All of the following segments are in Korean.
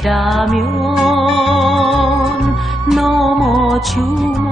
강이라면 넘어주마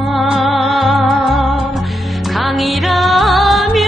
강이라면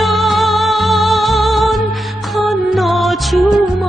건너주마.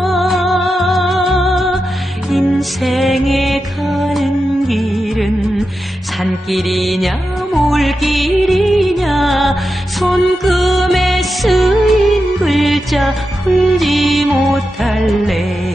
인생에 가는 길은 산길이냐 몰길이냐. 손금에 쓰인 글자 풀지 못할 내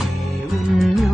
운명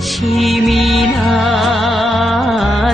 인심이나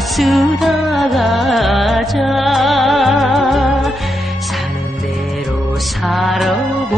쓰다가자 사는 대로 살아보자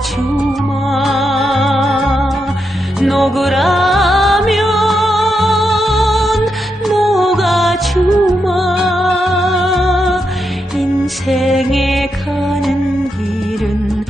주마. 녹으라면 녹아주마. 인생에 가는 길은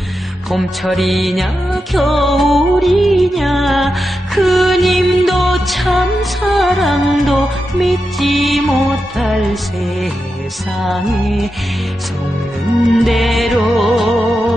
봄철이냐 겨울이냐. 그님도 참 사랑도 믿지 못할 세상에 속는 대로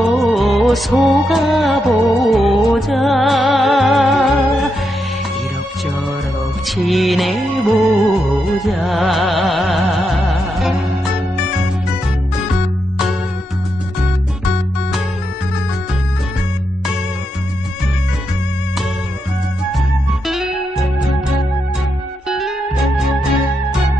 속아보자. 이럭저럭 지내보자